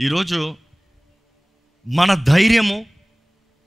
ఈరోజు మన ధైర్యము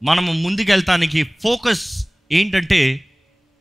మనము ముందుకెళ్తానికి ఫోకస్ ఏంటంటే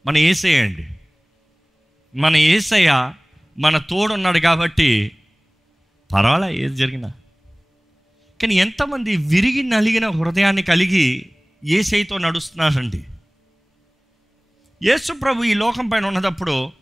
మన ఏసయ్య అండి. మన ఏసయ్య మన తోడున్నాడు కాబట్టి పర్వాలే ఏది జరిగినా. కానీ ఎంతమంది విరిగి నలిగిన హృదయాన్ని కలిగి ఏసైతో నడుస్తున్నారండి. యేసు ప్రభు ఈ లోకం పైన ఉన్నదప్పుడు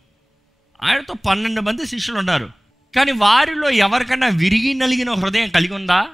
ఆయనతో పన్నెండు మంది శిష్యులు ఉన్నారు కానీ వారిలో ఎవరికైనా విరిగి నలిగిన హృదయం కలిగి ఉందా?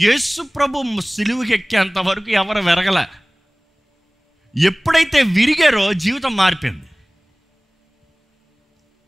యేసు ప్రభు సిలువుకి ఎక్కేంత వరకు ఎవరు విరగల? ఎప్పుడైతే విరిగారో జీవితం మారిపోయింది.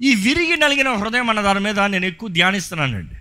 ఈ విరిగి నలిగిన హృదయం అన్న దాని మీద నేను ఎక్కువ ధ్యానిస్తున్నానండి.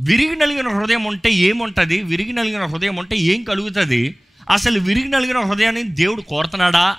విరిగి నలిగిన హృదయం ఉంటే ఏముంటుంది? విరిగి నలిగిన హృదయం ఉంటే ఏం కలుగుతుంది? అసలు విరిగి నలిగిన హృదయాన్ని దేవుడు కోరుతున్నాడా?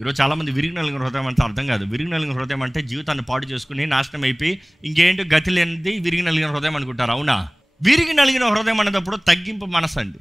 ఈరోజు చాలామంది విరిగి నలిగిన హృదయం అంటే అర్థం కాదు. విరిగి నలిగిన హృదయం అంటే జీవితాన్ని పాడు చేసుకుని నాశనం అయిపోయి ఇంకేంటి గతి లేనిది విరిగి నలిగిన హృదయం అనుకుంటారు. అవునా? విరిగి నలిగిన హృదయం అనేటప్పుడు తగ్గింపు మనసు అండి.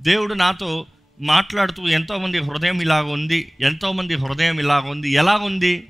దేవుడు నాతో మాట్లాడుతూ ఎంతోమంది హృదయం ఇలాగ ఉంది ఎంతోమంది హృదయం ఇలాగ ఉంది ఎలా ఉంది?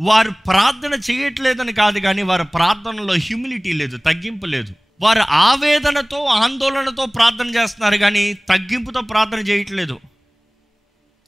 వారు ప్రార్థన చేయట్లేదని కాదు కానీ వారి ప్రార్థనలో హ్యూమిలిటీ లేదు తగ్గింపు లేదు. వారు ఆవేదనతో ఆందోళనతో ప్రార్థన చేస్తున్నారు కానీ తగ్గింపుతో ప్రార్థన చేయట్లేదు.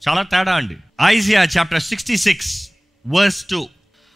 చాలా తేడా అండి. Isaiah chapter sixty six verse two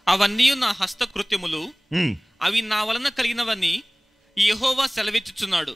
అవన్నీ నా హస్తకృత్యములు. అవి నా వలన కలిగినవన్నీ యెహోవా సెలవిచ్చుచున్నాడు.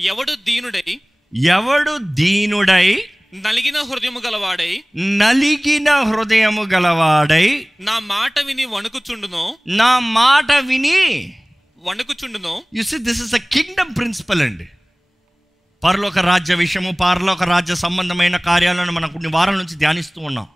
ఎవడు దీనుడై ఎవడు దీనుడై నలిగిన హృదయము గలవాడై నలిగిన హృదయము గలవాడై నా మాట విని వణుకుచుండునో? నా మాట విని వణుకుచుండునో? You see this is a kingdom principle అండి. పరలోక రాజ్య విషయము పరలోక రాజ్య సంబంధమైన కార్యాలను మనం కొన్ని వారాల నుంచి ధ్యానిస్తూ ఉన్నాం.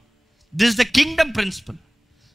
దిస్ ద కింగ్డమ్ ప్రిన్సిపల్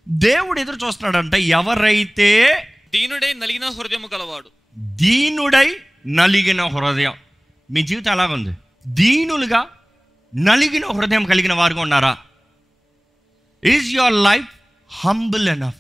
దేవుడు ఎదురు చూస్తున్నాడంటే ఎవరైతే దీనుడై నలిగిన హృదయము గలవాడు. దీనుడై నలిగిన హృదయం. మీ జీవితం ఎలాగుంది? దీనులుగా నలిగిన హృదయం కలిగిన వారుగా ఉన్నారా? Is your life humble enough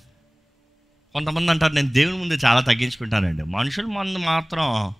కొంతమంది అంటారు నేను దేవుని ముందు చాలా తగ్గించుకుంటానండి. మనుషుల ముందు మాత్రం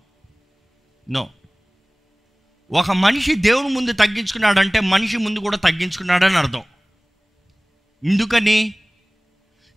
నో ఒక మనిషి దేవుని ముందు తగ్గించుకున్నాడంటే మనిషి ముందు కూడా తగ్గించుకున్నాడని అర్థం. ఎందుకని?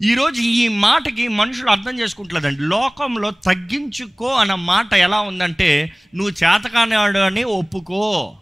ఈరోజు ఈ మాటకి మనుషులు అర్థం చేసుకుంటలేదండి. లోకంలో తగ్గించుకో అన్న మాట ఎలా ఉందంటే నువ్వు చేతకానివాడు అని ఒప్పుకో.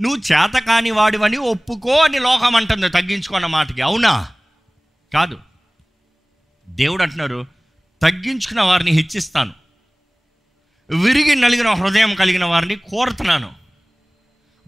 నువ్వు చేతకాని వాడివని ఒప్పుకో అని లోకం అంటుంది తగ్గించుకో అన్న మాటకి. అవునా? కాదు. దేవుడు అంటున్నారు తగ్గించుకున్న వారిని హెచ్చిస్తాను. విరిగి నలిగిన హృదయం కలిగిన వారిని కోరుతున్నాను.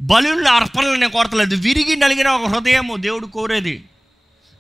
బలుల అర్పణలు నేను కోరతలేదు. విరిగి నలిగిన ఒక హృదయము దేవుడు కోరేది.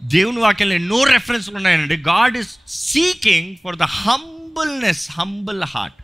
దేవుని వాక్యంలో ఎన్నో రెఫరెన్స్లు ఉన్నాయండి. God is seeking for the humbleness humble heart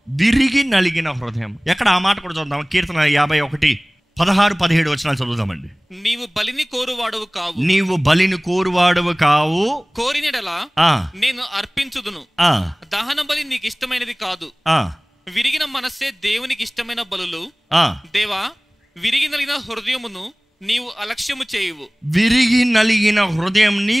విరిగి నలిగిన హృదయం. ఎక్కడ ఆ మాట కూడా చూద్దాం. కీర్తన యాభై ఒకటి. పదహారు పదిహేడు వచనాలు చదువుదామండి. నీవు బలిని కోరువాడవు కావు. నీవు బలిని కోరువాడవు కావు. కోరినడలా నేను అర్పించుదును. ఆ, దహన బలి నీకు ఇష్టమైనది కాదు. ఆ, విరిగిన మనస్సే దేవునికి ఇష్టమైన బలులు. ఆ. దేవా విరిగి నలిగిన హృదయమును నీవు అలక్ష్యము చేయువు. విరిగి నలిగిన హృదయంని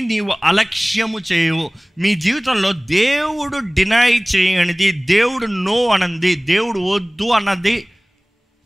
నీవు అలక్ష్యము చేయవు. మీ జీవితంలో దేవుడు డినై చేయనిది దేవుడు నో అన్నది దేవుడు వద్దు అన్నది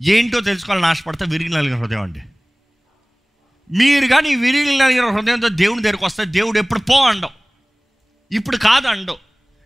ఏంటో తెలుసుకోవాలని ఆశపడితే విరిగి నలిగిన హృదయం అండి. మీరు కానీ విరిగి నలిగిన హృదయంతో దేవుని దగ్గరకు వస్తే దేవుడు ఎప్పుడు పో అండవు. ఇప్పుడు కాదు అండవు.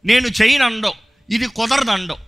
నేను చేయను అండవు. ఇది కుదరదు అండవు.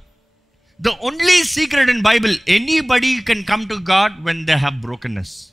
The only secret in Bible anybody can come to God when they have brokenness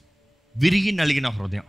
విరిగి నలిగిన హృదయం.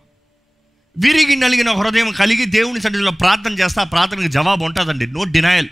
విరిగి నలిగిన హృదయం కలిగి దేవుని సన్నిధిలో ప్రార్థన చేస్తే ఆ ప్రార్థనకు జవాబు ఉంటుందండి. నో డినయల్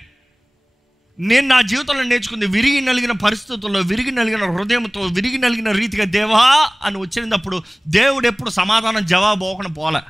నేను నా జీవితంలో నేర్చుకుంది విరిగి నలిగిన పరిస్థితుల్లో విరిగి నలిగిన హృదయంతో విరిగి నలిగిన రీతిగా దేవా అని వచ్చినప్పుడు దేవుడు ఎప్పుడు సమాధానం జవాబు అవ్వకుండా పోలే.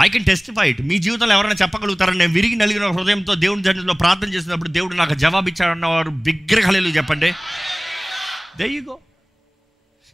ఐ కెన్ టెస్టిఫై ఇట్ మీ జీవితంలో ఎవరైనా చెప్పగలుగుతారని నేను విరిగి నలిగిన హృదయంతో దేవుని జన్మలో ప్రార్థన చేసినప్పుడు దేవుడు నాకు జవాబు ఇచ్చాడన్నవారు బిగ్రహలేలు చెప్పండి. దయ్యగో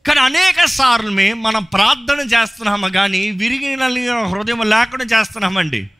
కానీ అనేక సార్లు మనం ప్రార్థన చేస్తున్నాము కానీ విరిగి నలిగిన హృదయం లేకుండా చేస్తున్నామండి.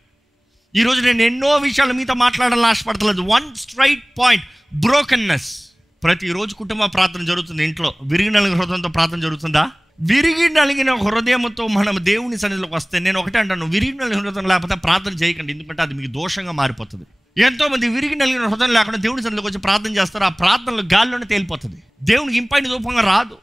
ఈరోజు నేను ఎన్నో విషయాలు మీతో మాట్లాడాలని ఆశపడతలేదు. వన్ స్ట్రైట్ పాయింట్ బ్రోకన్నెస్ ప్రతిరోజు కుటుంబ ప్రార్థన జరుగుతుంది. ఇంట్లో విరిగి నలిగిన హృదయంతో ప్రార్థన జరుగుతుందా? విరిగి నలిగిన హృదయంతో మనం దేవుని సన్నిధిలోకి వస్తే నేను ఒకటే అంటాను. విరిగి నలిగిన హృదయం లేకపోతే ప్రార్థన చేయకండి. ఎందుకంటే అది మీకు దోషంగా మారిపోతుంది. ఎంతో మంది విరిగి నలిగిన హృదయం లేకుండా దేవుని సన్నిధిలోకి వచ్చి ప్రార్థన చేస్తారు. ఆ ప్రార్థనలు గాల్లోనే తేలిపోతుంది. దేవునికి ఇంపైన రూపంగా రాదు.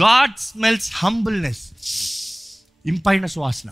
గాడ్ స్మెల్స్ హంబుల్నెస్ ఇంపైన సువాసన.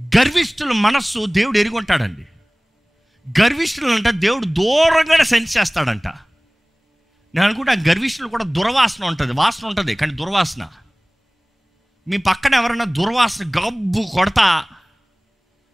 గర్విష్ఠుల మనస్సు దేవుడు ఎరుగుంటాడండి. గర్విష్ఠులు దేవుడు దూరంగానే సెన్స్ చేస్తాడంట. నేను అనుకుంటా గర్విష్ఠులు కూడా దుర్వాసన ఉంటుంది వాసన ఉంటుంది కానీ దుర్వాసన. మీ పక్కన ఎవరైనా దుర్వాసన గబ్బు కొడతా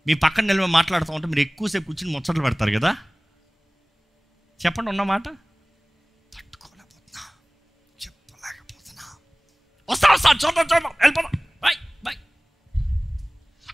మీ పక్కన నిలబడి మాట్లాడుతూ ఉంటే మీరు ఎక్కువసేపు కూర్చుని ముచ్చట్లు పెడతారు కదా. చెప్పండి ఉన్నమాట తట్టుకోలేకపోతున్నా చెప్పలేకపోతున్నా. వస్తా వస్తా చూద్దాం చూద్దాం వెళ్ళిపోదాం.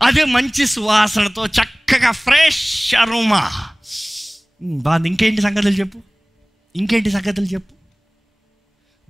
అదే మంచి సువాసనతో చక్కగా ఫ్రెష్ అరోమా. బాగుంది. ఇంకేంటి సంగతులు చెప్పు? ఇంకేంటి సంగతులు చెప్పు?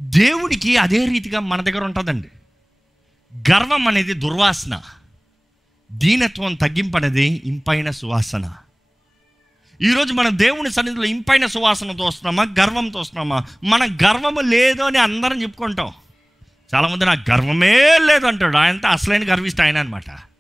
దేవుడికి అదే రీతిగా మన దగ్గర ఉంటుందండి. గర్వం అనేది దుర్వాసన. దీనత్వం తగ్గింపనేది ఇంపైన సువాసన. ఈరోజు మన దేవుని సన్నిధిలో ఇంపైన సువాసనతో వస్తున్నామా? గర్వంతో వస్తున్నామా? మన గర్వము లేదు అని అందరం చెప్పుకుంటాం. చాలామంది నాకు గర్వమే లేదు అంటాడు ఆయనతో అసలైన గర్విష్ట ఆయన అనమాట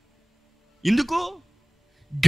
ఎందుకు?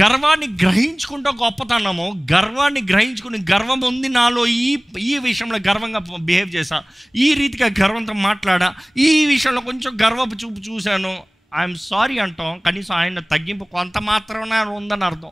గర్వాన్ని గ్రహించుకుంటూ గొప్పతనము గర్వాన్ని గ్రహించుకుని గర్వం ఉంది నాలో ఈ ఈ విషయంలో గర్వంగా బిహేవ్ చేశా ఈ రీతిగా గర్వంతో మాట్లాడా ఈ విషయంలో కొంచెం గర్వపు చూపు చూశాను. ఐఎమ్ సారీ అంటాం కనీసం ఆయన తగ్గింపు కొంత మాత్రమే ఉందని అర్థం.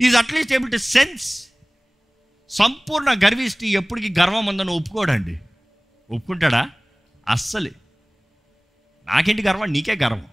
Is at least able to sense సంపూర్ణ గర్విస్తే ఎప్పటికీ గర్వం ఉందని ఒప్పుకోడండి. ఒప్పుకుంటాడా? అస్సలే. నాకేంటి గర్వం? నీకే గర్వం.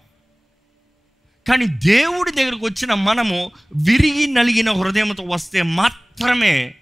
కానీ దేవుడి దగ్గరకు వచ్చిన మనము విరిగి నలిగిన హృదయంతో వస్తే మాత్రమే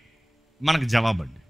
మనకు జవాబండి.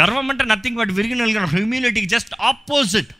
గర్వం అంటే నథింగ్ బట్ విరిగి నలిగిన హ్యూమిలిటీకి జస్ట్ ఆపోజిట్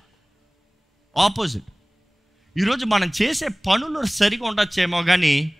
ఆపోజిట్ ఈరోజు మనం చేసే పనులు సరిగా ఉండొచ్చేమో కానీ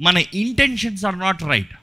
మన ఇంటెన్షన్స్ ఆర్ నాట్ రైట్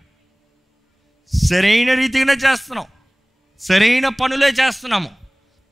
సరైన రీతిగానే చేస్తున్నాం. సరైన పనులే చేస్తున్నాము.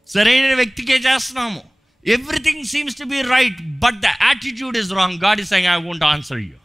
సరైన వ్యక్తికే చేస్తున్నాము. Everything seems to be right but the attitude is wrong God is I won't answer you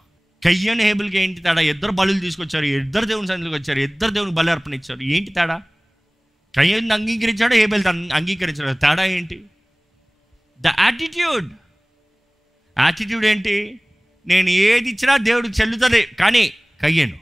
కయ్యని హేబుల్కి ఏంటి తేడా? ఇద్దరు బలులు తీసుకొచ్చారు ఇద్దరు దేవుని సన్నిధికి వచ్చారు ఇద్దరు దేవునికి బలి అర్పణ ఇచ్చారు ఏంటి తేడా? కయ్యని అంగీకరించాడు హేబెల్ అంగీకరించాడు తేడా ఏంటి? ద యాటిట్యూడ్ యాటిట్యూడ్ ఏంటి? నేను ఏది ఇచ్చినా దేవుడు చెల్లుతుంది కానీ కయ్యను.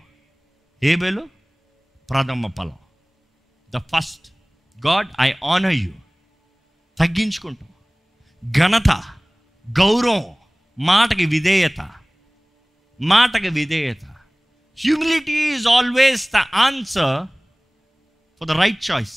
హేబేలు ప్రథమ ఫలం. The first God I honour you తగ్గించుకుంటాం. ఘనత గౌరవం మాటకి విధేయత మాటకి విధేయత. Humility is always the answer for the right choice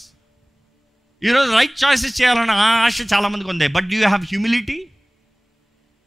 ఈరోజు రైట్ చాయిసెస్ చేయాలన్న ఆశ చాలామందికి ఉంది. But you have humility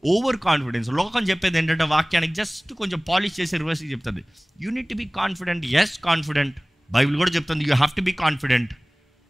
over confidence లోకం చెప్పేది ఏంటంటే వాక్యానికి జస్ట్ కొంచెం పాలిష్ చేసి రివర్స్ చెప్తుంది. You need to be confident yes confident Bible కూడా చెప్తుంది. You have to be confident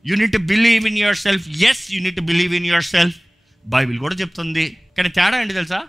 you need to believe in yourself yes you need to believe in yourself Bible కూడా చెప్తుంది. కానీ తేడా ఏంటి తెలుసా?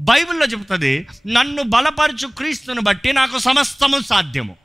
బైబిల్లో చెప్తుంది నన్ను బలపరచు క్రీస్తుని బట్టి నాకు సమస్తము సాధ్యము.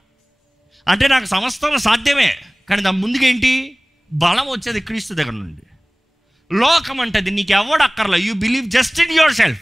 అంటే నాకు సమస్తము సాధ్యమే కానీ దాని ముందుకేంటి? బలం వచ్చేది క్రీస్తు దగ్గర నుండి. లోకం అంటది నీకు ఎవడు అక్కర్లే you believe just in yourself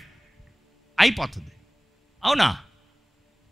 అయిపోతుంది. అవునా?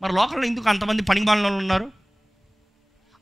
మరి లోకంలో ఎందుకు అంతమంది పనికి బాలలో ఉన్నారు?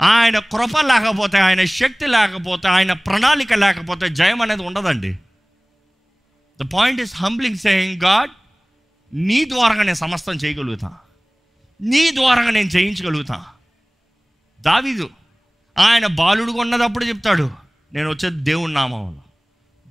ఆయన కృప లేకపోతే ఆయన శక్తి లేకపోతే ఆయన ప్రణాళిక లేకపోతే జయం అనేది ఉండదండి. The point is humbling saying God నీ ద్వారాగా నేను సమస్తం చేయగలుగుతా. నీ ద్వారాగా నేను చేయించగలుగుతా దావీదు ఆయన బాలుడుగా ఉన్నదప్పుడు చెప్తాడు నేను వచ్చేది దేవుడి నామంలో.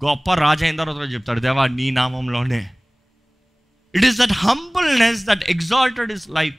గొప్ప రాజైన తర్వాత చెప్తాడు దేవా నీ నామంలోనే. It is that humbleness that exalted is life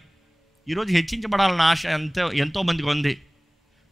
ఈరోజు హెచ్చించబడాలన్న ఆశ ఎంతో ఎంతో మందికి ఉంది.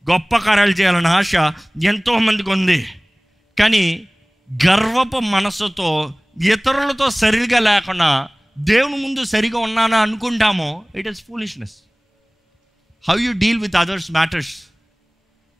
గొప్ప కార్యాలు చేయాలన్న ఆశ ఎంతో మందికి ఉంది. కానీ గర్వపు మనసుతో ఇతరులతో సరిగా లేకుండా దేవుని ముందు సరిగా ఉన్నానా అనుకుంటామో it is foolishness how you deal with others matters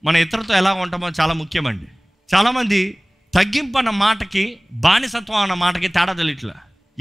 మన ఇతరులతో ఎలా ఉంటామో చాలా ముఖ్యమండి. చాలామంది తగ్గింపు అన్న మాటకి బానిసత్వం అన్న మాటకి తేడా తెలియట్లే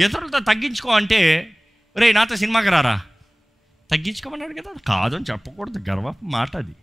ఇతరులతో తగ్గించుకో అంటే రే నాతో సినిమాకి రారా? తగ్గించుకోమన్నాడు కదా. కాదని చెప్పకూడదు. గర్వపు మాట అది.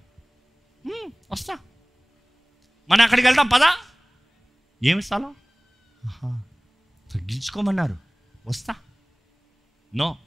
వస్తా. మనం అక్కడికి వెళ్దాం పదా? ఏమి స్థలం తగ్గించుకోమన్నారు. వస్తా. No.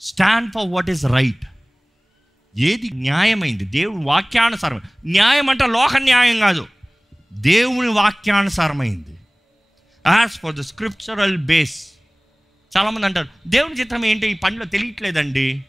Stand for what is right. ఏది న్యాయమైంది? దేవుని వాక్యానుసారం. న్యాయం అంటే లోక న్యాయం కాదు. దేవుని వాక్యానుసారమైంది. As for the scriptural base చాలామంది అంటారు దేవుని చిత్రం ఏంటి? ఈ పనిలో తెలియట్లేదండి.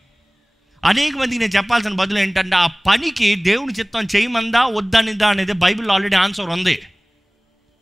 అనేక మందికి నేను చెప్పాల్సిన బదులు ఏంటంటే ఆ పనికి దేవుని చిత్తం చేయమందా? వద్దనిదా అనేది బైబిల్ ఆల్రెడీ ఆన్సర్ ఉంది.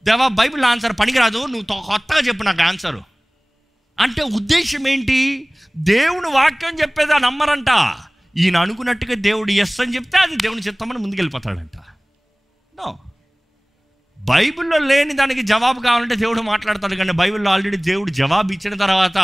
దేవా బైబిల్ ఆన్సర్ పనికిరాదు నువ్వు కొత్తగా చెప్పు నాకు ఆన్సరు. అంటే ఉద్దేశం ఏంటి? దేవుని వాక్యం చెప్పేదా నమ్మరంట. ఈయన అనుకున్నట్టుగా దేవుడు ఎస్ అని చెప్తే అది దేవుని చిత్తమని ముందుకెళ్ళిపోతాడంట. నో బైబిల్లో లేని దానికి జవాబు కావాలంటే దేవుడు మాట్లాడతాడు కానీ బైబిల్లో ఆల్రెడీ దేవుడు జవాబు ఇచ్చిన తర్వాత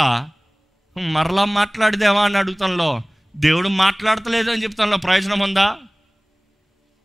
మరలా మాట్లాడదేవా? అని అడుగుతాంలో దేవుడు మాట్లాడతలేదు అని చెప్తాంలో ప్రయోజనం ఉందా?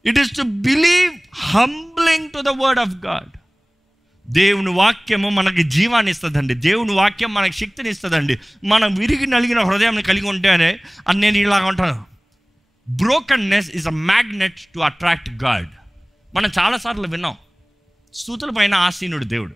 It is to believe humbling to the word of God దేవుని వాక్యము మనకి జీవాన్ని ఇస్తుందండి. దేవుని వాక్యం మనకి శక్తిని ఇస్తుందండి. మనం విరిగి నలిగిన హృదయాన్ని కలిగి ఉంటేనే అని నేను ఇలాగ ఉంటాను. Brokenness is a magnet to attract God మనం చాలాసార్లు విన్నాం. స్థుతుల పైన ఆసీనుడు దేవుడు.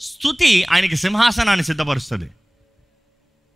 స్థుతి ఆయనకి సింహాసనాన్ని సిద్ధపరుస్తుంది.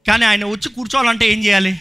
కానీ ఆయన వచ్చి కూర్చోవాలంటే ఏం చేయాలి?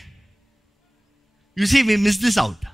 You see we miss this out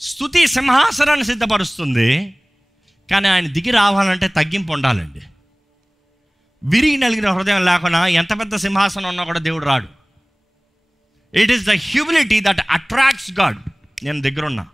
స్థుతి సింహాసనాన్ని సిద్ధపరుస్తుంది. కానీ ఆయన దిగి రావాలంటే తగ్గింపు ఉండాలండి. విరిగి నలిగిన హృదయం లేకుండా ఎంత పెద్ద సింహాసనం ఉన్నా కూడా దేవుడు రాడు. It is the humility that attracts God నేను దగ్గరున్నా.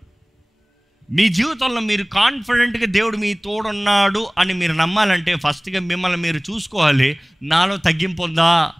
మీ జీవితంలో మీరు కాన్ఫిడెంట్గా దేవుడు మీ తోడున్నాడు అని మీరు నమ్మాలంటే ఫస్ట్గా మిమ్మల్ని మీరు చూసుకోవాలి. నాలో తగ్గింపు ఉందా?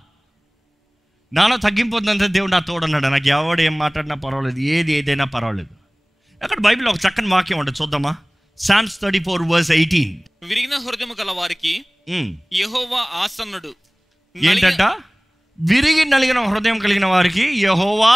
నాలో తగ్గింపు ఉందంటే దేవుడు నా తోడున్నాడు. నాకు ఎవడు ఏం మాట్లాడినా పర్వాలేదు. ఏది ఏదైనా పర్వాలేదు. అక్కడ బైబిల్లో ఒక చక్కని వాక్యం ఉంటుంది చూద్దామా? Psalms thirty four verse eighteen విరిగిన హృదయము గల వారికి యెహోవా ఆసన్నుడు. ఏంటంట? విరిగి నలిగిన హృదయం కలిగిన వారికి యహోవా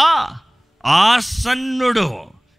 ఆసన్నుడు.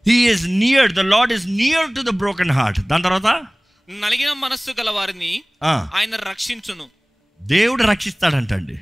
He is near the Lord is near to the broken heart దాని తర్వాత? నలిగిన మనస్సు గల వారిని ఆయన రక్షించును. దేవుడు రక్షిస్తాడంటండి.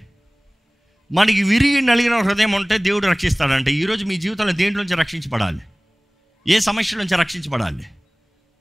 మనకి విరిగి నలిగిన హృదయం ఉంటే దేవుడు రక్షిస్తాడంట. ఈరోజు మీ జీవితంలో దేంట్లో నుంచి రక్షించబడాలి? ఏ సమస్య నుంచి రక్షించబడాలి?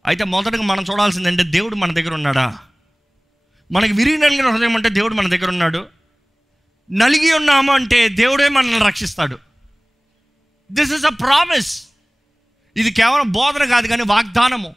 అయితే మొదటగా మనం చూడాల్సిందంటే దేవుడు మన దగ్గర ఉన్నాడా? మనకి విరిగి నలిగిన హృదయం అంటే దేవుడు మన దగ్గర ఉన్నాడు. నలిగి ఉన్నాము అంటే దేవుడే మనల్ని రక్షిస్తాడు. దిస్ ఇస్ అ ప్రామిస్ ఇది కేవలం బోధన కాదు కానీ వాగ్దానము.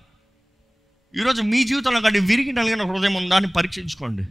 ఈరోజు మీ జీవితంలో కానీ విరిగి నలిగిన హృదయం ఉందా అని పరీక్షించుకోండి.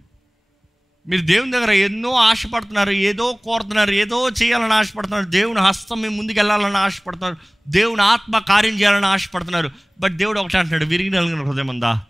మీరు దేవుని దగ్గర ఎన్నో ఆశపడుతున్నారు ఏదో కోరుతున్నారు ఏదో చేయాలని ఆశపడుతున్నారు దేవుని హస్తం మీ ముందుకు వెళ్ళాలని ఆశపడుతున్నారు దేవుని ఆత్మ కార్యం చేయాలని ఆశపడుతున్నారు. బట్ దేవుడు ఒకటి అంటున్నాడు విరిగి నలిగిన హృదయం ఉందా?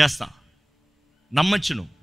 చేస్తా. నమ్మచ్చు నువ్వు.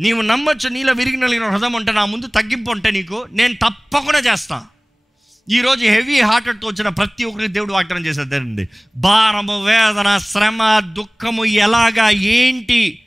నీవు నమ్మచ్చు నీలో విరిగి నలిగిన హృదయం ఉంటే నా ముందు తగ్గింపు ఉంటే నీకు నేను తప్పకుండా చేస్తాను ఈరోజు హెవీ హార్టెడ్తో వచ్చిన ప్రతి ఒక్కరికి దేవుడు వాగ్దానం చేసేదండి భారము వేదన శ్రమ దుఃఖము ఎలాగా ఏంటి?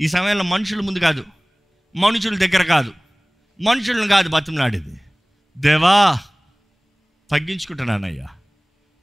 ఈ సమయంలో మనుషుల ముందు కాదు మనుషుల దగ్గర కాదు మనుషులను కాదు బతిమలాడేది. దేవా తగ్గించుకుంటున్నానయ్యా.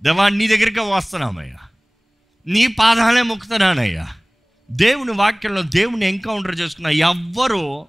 దేవా నీ దగ్గరికి వస్తున్నామయ్యా. నీ పాదాలే మొక్కుతున్నానయ్యా. దేవుని వాక్యంలో దేవుని ఎన్కౌంటర్ చేసుకున్న ఎవ్వరూ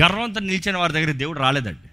గర్వంతో నిలిచిన వారి దగ్గర దేవుడు రాలేదండి.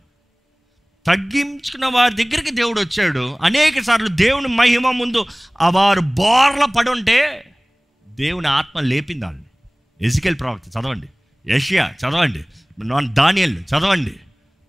తగ్గించుకున్న వారి దగ్గరికి దేవుడు వచ్చాడు. అనేక సార్లు దేవుని మహిమ ముందు ఆ వారు బోర్ల పడుంటే దేవుని ఆత్మ లేపిందాన్ని ఎజికెల్ ప్రవక్త చదవండి. ఏషియా చదవండి. నాన్ దానియల్ చదవండి.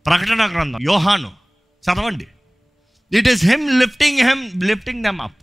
ప్రకటన గ్రంథం యోహాను చదవండి. It is him lifting him lifting them up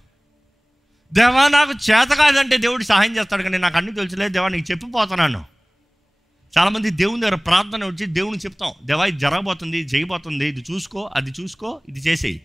దేవా నాకు చేత కాదంటే దేవుడు సహాయం చేస్తాడు కానీ నాకు అన్ని తెలుసులేదు. దేవా నీకు చెప్పిపోతున్నాను. చాలామంది దేవుని దగ్గర ప్రార్థన వచ్చి దేవునికి చెప్తాం. దేవా ఇది జరగబోతుంది చేయబోతుంది ఇది చూసుకో అది చూసుకో ఇది చేసేయి.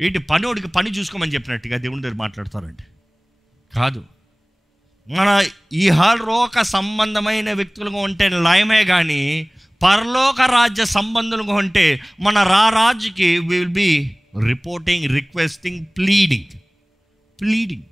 ఏంటి పనివాడికి పని చూసుకోమని చెప్పినట్టుగా దేవుని దగ్గర మాట్లాడతారండి. కాదు. మన ఈ హలోక సంబంధమైన వ్యక్తులుగా ఉంటే లయమే కానీ పరలోక రాజ్య సంబంధులుగా ఉంటే మన రారాజుకి will be reporting requesting pleading pleading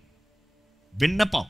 విన్నపం.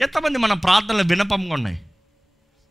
ఎంతమంది మన ప్రార్థనలు వినపంగా ఉన్నాయి?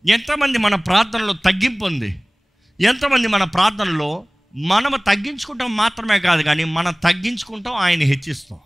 ఎంతమంది మన ప్రార్థనలో తగ్గింపు ఉంది? ఎంతమంది మన ప్రార్థనలో మనము తగ్గించుకుంటాం మాత్రమే కాదు కానీ మనం తగ్గించుకుంటాం ఆయన హెచ్చిస్తాం.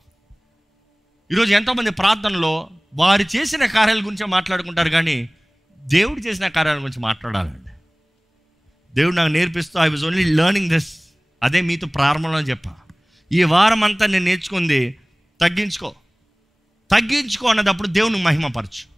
ఈరోజు ఎంతోమంది ప్రార్థనలో వారు చేసిన కార్యాల గురించి మాట్లాడుకుంటారు కానీ దేవుడు చేసిన కార్యాల గురించి మాట్లాడాలండి. దేవుడు నాకు నేర్పిస్తూ I was only learning this అదే మీతో ప్రారంభంలో చెప్పా. ఈ వారం అంతా నేను నేర్చుకుంది తగ్గించుకో. తగ్గించుకో అన్నదప్పుడు దేవుని మహిమపరచు.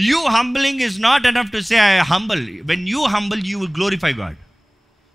You humbling is not enough to say I humble when you humble you will glorify God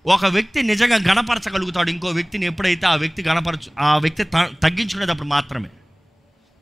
ఒక వ్యక్తి నిజంగా గణపరచగలుగుతాడు ఇంకో వ్యక్తిని ఎప్పుడైతే ఆ వ్యక్తి గణపరచు ఆ వ్యక్తి త- తగ్గించుకునేటప్పుడు మాత్రమే.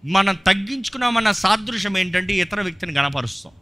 మనం తగ్గించుకున్నామన్న సాదృశ్యం ఏంటంటే ఇతర వ్యక్తిని గణపరుస్తాం.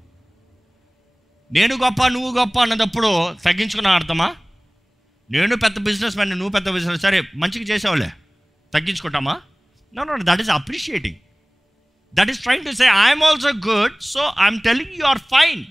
నేను గొప్ప నువ్వు గొప్ప అన్నదప్పుడు తగ్గించుకున్న అర్థమా? నేను పెద్ద బిజినెస్ మ్యాన్ నువ్వు పెద్ద బిజినెస్ సరే మంచిగా చేసావులే తగ్గించుకుంటామా? No no that is appreciating that is trying to say I'm also good so I'm telling you are fine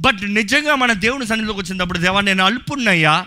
but నిజంగా మన దేవుని సన్నిధిలోకి వచ్చినప్పుడు దేవా నేను అల్పున్నయ్యా.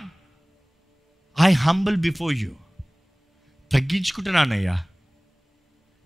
ఐ హంబల్ బిఫోర్ యూ తగ్గించుకుంటున్నానయ్యా.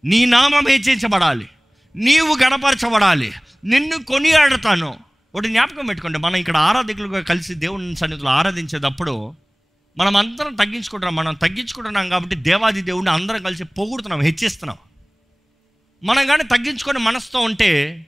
నీ నామం హెచ్చించబడాలి. నీవు గణపరచబడాలి. నిన్ను కొనియాడతాను. ఒకటి జ్ఞాపకం పెట్టుకోండి. మనం ఇక్కడ ఆరాధకులుగా కలిసి దేవుని సన్నిధిలో ఆరాధించేటప్పుడు మనం అందరం తగ్గించుకుంటున్నాం. మనం తగ్గించుకుంటున్నాం కాబట్టి దేవాది దేవుడిని అందరం కలిసి పొగుడుతున్నాం హెచ్చిస్తున్నాం. మనం కానీ తగ్గించుకొని మనసుతో ఉంటే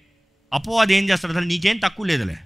అపోవాది ఏం చేస్తాడు? అసలు నీకేం తక్కువ లేదులే.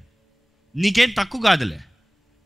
నీకేం తక్కువ కాదులే.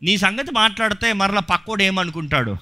నీ సంగతి మాట్లాడితే మరలా పక్కోడు ఏమనుకుంటాడు?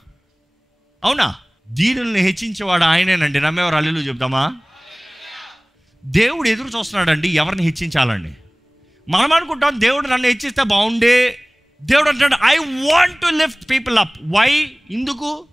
అవునా? దీనుల్ని హెచ్చించేవాడు ఆయనేనండి. నమ్మేవారు అల్లులు చెప్తామా దేవుడు ఎదురు చూస్తున్నాడండి ఎవరిని హెచ్చించాలండి? మనం అనుకుంటాం దేవుడు నన్ను హెచ్చిస్తే బాగుండే. దేవుడు అంటాడు I want to lift people up why ఎందుకు?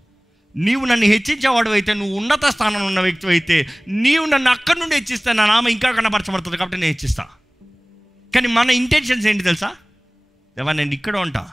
నీవు నన్ను హెచ్చించేవాడు అయితే నువ్వు ఉన్నత స్థానంలో ఉన్న వ్యక్తి అయితే నీవు నన్ను అక్కడి నుండి హెచ్చిస్తే నా నామ ఇంకా కనపరచబడుతుంది కాబట్టి నేను హెచ్చిస్తా. కానీ మన ఇంటెన్షన్స్ ఏంటి తెలుసా? దేవా నేను ఇక్కడ ఉంటా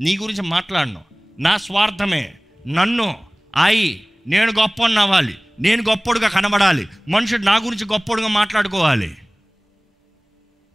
నీ గురించి మాట్లాడను. నా స్వార్థమే. నన్ను అయి నేను గొప్ప అవ్వాలి. నేను గొప్పడుగా కనబడాలి. మనుషుడు నా గురించి గొప్పడుగా మాట్లాడుకోవాలి.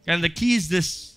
కానీ ద కీ ఇస్ దిస్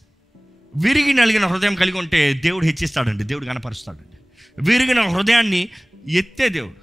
విరిగి నలిగిన హృదయం కలిగి ఉంటే దేవుడు హెచ్చిస్తాడండి. దేవుడు కనపరుస్తాడండి. విరిగిన హృదయాన్ని ఎత్తే దేవుడు.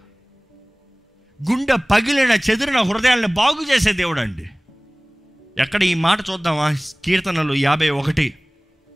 గుండె పగిలిన చెదిరిన హృదయాన్ని బాగు చేసే దేవుడు అండి ఎక్కడ ఈ మాట చూద్దామా కీర్తనలు యాభై ఒకటి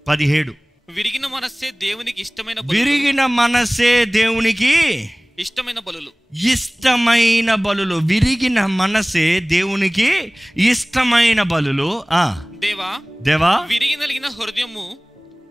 పదిహేడు. విరిగిన మనస్సే దేవునికి ఇష్టమైన. విరిగిన మనసే దేవునికి ఇష్టమైన బలులు. ఇష్టమైన బలులు. విరిగిన మనసే దేవునికి ఇష్టమైన బలులు. ఆ. దేవా దేవా. విరిగి నలిగిన హృదయము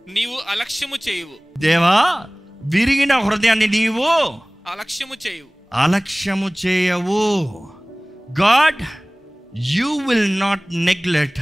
నీవు అలక్ష్యము చేయువు. దేవా విరిగిన హృదయాన్ని నీవు అలక్ష్యము చేయువు. అలక్ష్యము చేయవు. God you will not neglect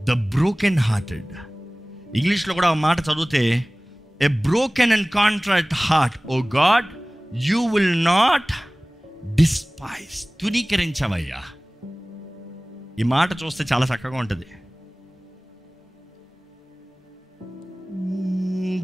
the broken hearted. ఇంగ్లీష్లో కూడా మాట చదివితే a broken and contract heart O God you will not despise తునీకరించవయ్యా. ఈ మాట చూస్తే చాలా చక్కగా ఉంటుంది.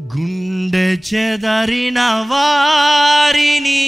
గుండె చెదరిన వారిని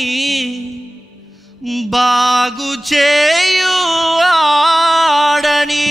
బాగు చేయు ఆడని.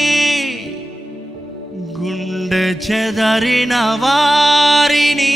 గుండె చెదరిన వారిని.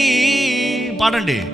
పాడండి.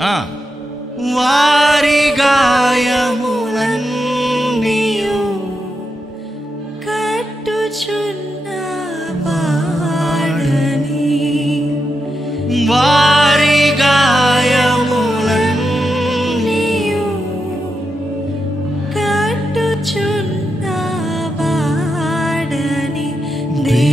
वारि गायुरन्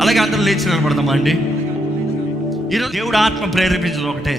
అలాగే అందరూ లేచి నిలబడతామా అండి? ఈరోజు దేవుడు ఆత్మ ప్రేరేపించదు ఒకటే.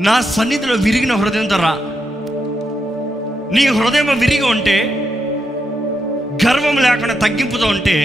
నా సన్నిధిలో విరిగిన హృదయంతో రా నీ హృదయం విరిగి ఉంటే గర్వం లేకుండా తగ్గింపుతో ఉంటే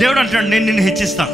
దేవుడు అంటాడు నేను నిన్ను హెచ్చిస్తా.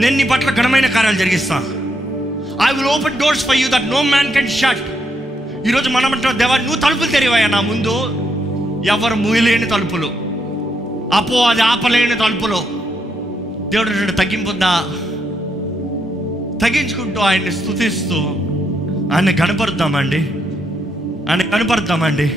నేను నీ పట్ల ఘనమైన కార్యాలు జరిగిస్తా. I will open doors for you that no man can shut ఈరోజు మనం అంటున్నాం దేవా నువ్వు తలుపులు తెరివాయా నా ముందు? ఎవరు మూయలేని తలుపులు? అపో అది ఆపలేని తలుపులు? దేవుడు అంటాడు, తగ్గింపుందా తగ్గించుకుంటూ ఆయన్ని స్థుతిస్తూ ఆయన కనపరుద్దామండి ఆయన కనపరుద్దామండి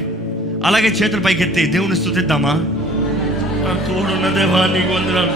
అలాగే చేతులు పైకెత్తి దేవుని స్థుతిద్దామా తోడున్న దేవా నీకు వందనాలు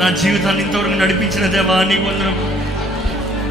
నా జీవితాన్ని ఇంతవరకు నడిపించిన దేవా నీకు వందనం.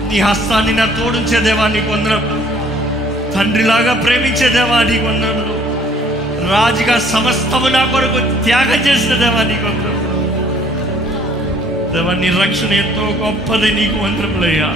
నీ హస్తాన్ని నా తోడుంచే దేవా నీకు వందనం. తండ్రిలాగా ప్రేమించే దేవా నీకు వందనములు రాజుగా సమస్తము నా కొరకు త్యాగం చేసిన దేవా నీకు వందనం. దేవా నీ రక్షణ ఎంతో గొప్పది నీకు వందరములయ్యా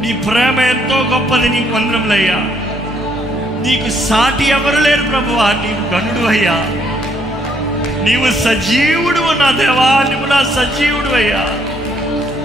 నీ ప్రేమ ఎంతో గొప్పది నీకు వందరములయ్యా నీకు సాటి ఎవరు లేరు ప్రభువా. నీకు గనుడు అయ్యా. నీవు సజీవుడు నా దేవా నువ్వు నా సజీవుడు అయ్యా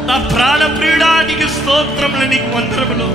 నా ప్రాణప్రియుడా నీకు స్తోత్రములు నీకు వందరములు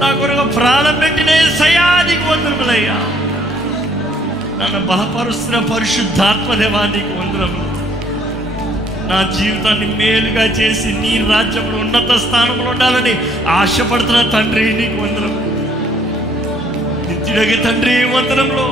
నా కొరకు ప్రాణం పెట్టిన సయా నీకు వందరములయ్యా నన్ను బలపరుస్తున్న పరిశుద్ధాత్మ దేవా నీకు వందరములు నా జీవితాన్ని మేలుగా చేసి నీ రాజ్యంలో ఉన్నత స్థానంలో ఉండాలని ఆశపడుతున్న తండ్రి నీకు వందరం నిత్యుడగి తండ్రి వందనంలో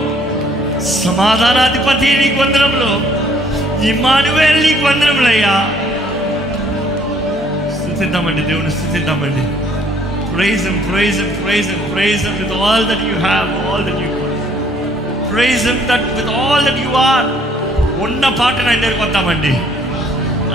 సమాధానాధిపతి నీకు వందరంలో ఇమానువేల్ నీకు వందరములయ్యా స్థుతిద్దామండి దేవుని స్థుతిద్దామండి. Praise him praise him with him that him with all that you have all that you that praise him that with all that you are. ఉన్న పాటను ఆయన నేర్పొద్దామండి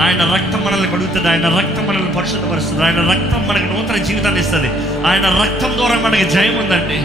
ఆయన రక్తం మనల్ని కడుగుతుంది ఆయన రక్తం మనల్ని పరిశుద్ధపరుస్తుంది ఆయన రక్తం మనకి నూతన జీవితాన్ని ఇస్తుంది. ఆయన రక్తం ద్వారా మనకి జయం ఉందండి.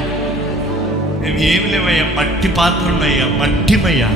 మేము ఏమి లేవయ్యా? మట్టి పాత్రలయ్యా మట్టిమయ్యా.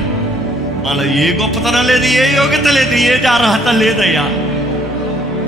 మన ఏ గొప్పతనం లేదు ఏ యోగ్యత లేదు ఏ అర్హత లేదయ్యా.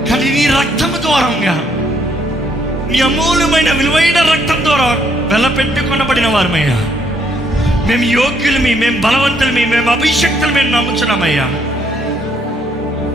కానీ నీ రక్తం ద్వారంగా నీ అమూల్యమైన విలువైన రక్తం ద్వారా వెలపెట్టుకొనబడిన వారమయ్యా. మేము యోగ్యులమి మేము బలవంతులమి మేము అభిషక్తులు మేము నమ్ముచున్నామయ్యా.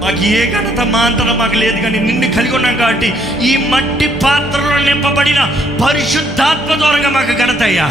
మాకు ఏ ఘనత మాంతరం మాకు లేదు కానీ నిన్ను కలిగి ఉన్నాం కాబట్టి ఈ మట్టి పాత్రలో నింపబడిన పరిశుద్ధాత్మ ద్వారంగా మాకు ఘనత అయ్యా.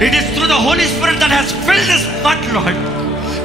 It is through the Holy Spirit that has fill this mud Lord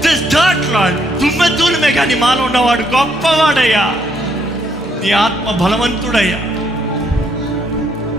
this dirt Lord దుమ్మెతూలమే కానీ మాలో ఉన్నవాడు గొప్పవాడయ్యా. నీ ఆత్మ బలవంతుడయ్యా.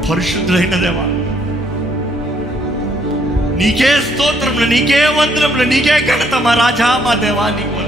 పరిశుద్ధులైన దేవా. నీకే స్తోత్రములు నీకే వందనములు నీకే ఘనత మా రాజా మా దేవా నీకు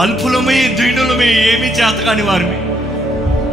అల్పులమే దీనులమే ఏమి చేతకాని వారిని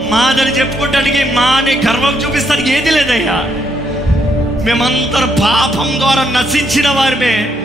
మాదని చెప్పుకోవటానికి మా అని గర్వం చూపిస్తానికి ఏది లేదయ్యా. మేమందరం పాపం ద్వారా నశించిన వారిమే.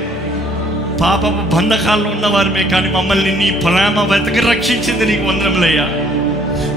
పాపపు బంధకాల్లో ఉన్నవారిమే కానీ మమ్మల్ని నీ ప్రేమ వెతికి రక్షించింది నీకు వందరంలయ్యా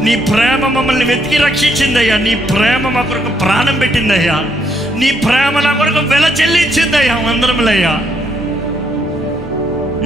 నీ ప్రేమ మమ్మల్ని వెతికి రక్షించిందయ్యా. నీ ప్రేమ మా కొరకు ప్రాణం పెట్టిందయ్యా. నీ ప్రేమ నా కొరకు వెల చెల్లించిందయ్యా. వందనములయ్యా.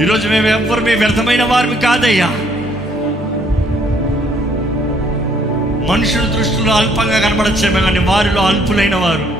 ఈరోజు మేము ఎవ్వరు మీ వ్యర్థమైన వారిని కాదయ్యా. మనుషుల దృష్టిలో అల్పంగా కనబడచ్చేమే కానీ వారిలో అల్పులైన వారు.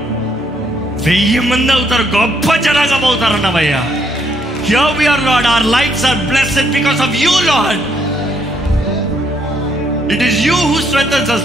వెయ్యి మంది అవుతారు గొప్ప జనాంగం అవుతారు అన్నవయ్యా. Here we are Lord our lives are blessed because of you Lord it is you who strengthens us,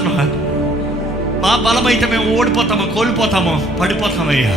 మా బలం అయితే మేము ఓడిపోతామో కోల్పోతామో పడిపోతామయ్యా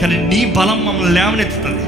కానీ నీ బలం మమ్మల్ని లేవనెత్తుతుంది.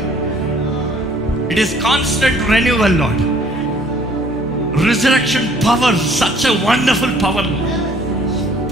It is constant renewal Lord resurrection power such a wonderful power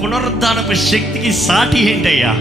పునరుద్ధానపు శక్తికి సాటి ఏంటయ్యా?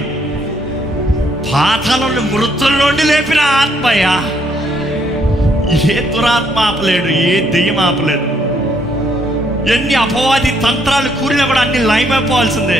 పాతాలను మృతుల నుండి లేపిన ఆత్మయ్యా. ఏ దురాత్మ ఆపలేడు ఏ దెయ్యం ఆపలేడు. ఎన్ని అపవాది తంత్రాలు కూరినా కూడా అన్ని లయమైపోవాల్సిందే.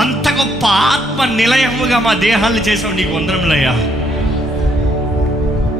అంత గొప్ప ఆత్మ నిలయముగా మా దేహాన్ని చేసావు నీకు వందరములయ్యా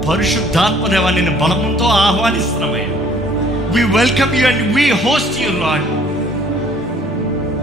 పరిశుద్ధాత్మ దేవా నేను బలముతో ఆహ్వానిస్తున్నామయ్యా. We welcome you and we host you Lord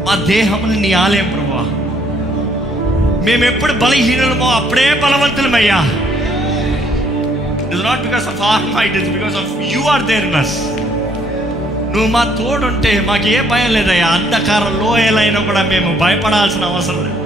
మా దేహముని నీ ఆలయం ప్రభా మేము ఎప్పుడు బలహీనమో అప్పుడే బలవంతులమయ్యా. It's not because of our it is because of you are there నస్ నువ్వు మా తోడుంటే మాకు ఏ భయం లేదయ్యా. అంధకార లోయలైనా కూడా మేము భయపడాల్సిన అవసరం లేదు.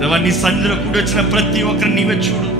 దేవా నీ సన్నిధిలో కూడి వచ్చిన ప్రతి ఒక్కరిని నీవే చూడు.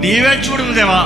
నీవే చూడు దేవా.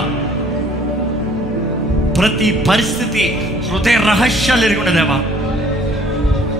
ప్రతి పరిస్థితి హృదయ రహస్యాలు ఎరుగుండదేవా దేవా.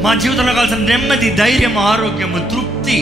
మా జీవితంలో కావాల్సిన నెమ్మది ధైర్యం ఆరోగ్యము తృప్తి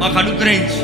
మాకు అనుగ్రహించి.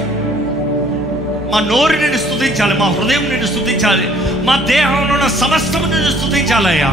మా నోరు నేను స్థుతించాలి మా హృదయం నేను స్థుతించాలి మా దేహంలో ఉన్న సమస్తము నిన్ను స్థుతించాలయ్యా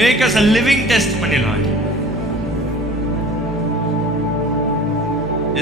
make us a living testimony Lord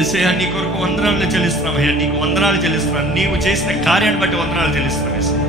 ఏసయ్యా నీ కొరకు వందనాలు చెల్లిస్తున్నాం అయ్యా. నీకు వందనాలు చెల్లిస్తున్నాను నీవు చేసిన కార్యాన్ని బట్టి వందనాలు చెల్లిస్తున్నాం ఏసయ్యా.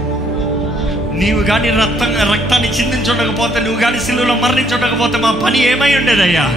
నీవు కానీ రక్తం రక్తాన్ని చిందించుండకపోతే నువ్వు కానీ సిలువలో మరణించుండకపోతే మా పని ఏమై ఉండేదయ్యా?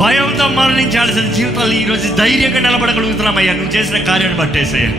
భయంతో మరణించాల్సిన జీవితాలు ఈరోజు ధైర్యంగా నిలబడగలుగుతున్నామయ్యా. నువ్వు చేసిన కార్యాన్ని పట్టేసయ్యా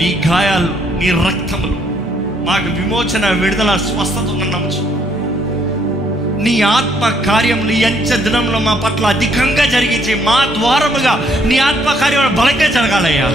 నీ గాయాలు నీ రక్తములు మాకు విమోచన విడుదల స్వస్థత ఉందని నమ్మచ్చు నీ ఆత్మ కార్యములు ఎంచ దినంలో మా పట్ల అధికంగా జరిగించి మా ద్వారముగా నీ ఆత్మ కార్యములు బలంగా జరగాలయ్యా.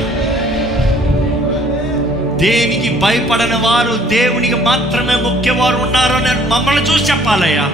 దేనికి భయపడని వారు దేవునికి మాత్రమే ముఖ్యవారు ఉన్నారు అని మమ్మల్ని చూసి చెప్పాలయ్యా.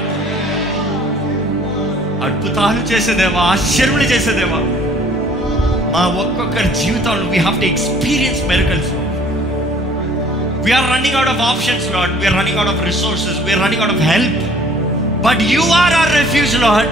అద్భుతాలు చేసేదేవా ఆశ్చర్యములు చేసేదేవా మా ఒక్కొక్కరి జీవితంలో we have to experience miracles we are running out of options Lord we are running out of resources we are running out of help but you are our refuge Lord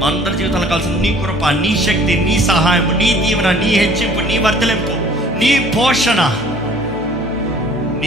మా అందరి జీవితాలు కావాల్సిన నీ కృప నీ శక్తి నీ సహాయం నీ దీవెన నీ హెచ్చింపు నీ వర్తలింపు నీ పోషణ.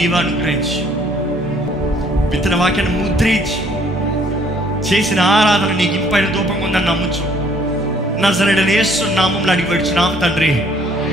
నీవు అనుగ్రహించి విత్తన వాక్యాన్ని ముద్రించి చేసిన ఆరాధన నీకు ఇంపైన దూపంగా ఉందని నమ్ముచు. నజరడనేస్తు నామంలో అడిగి పెడుచున్నాము తండ్రి.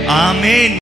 ఆమె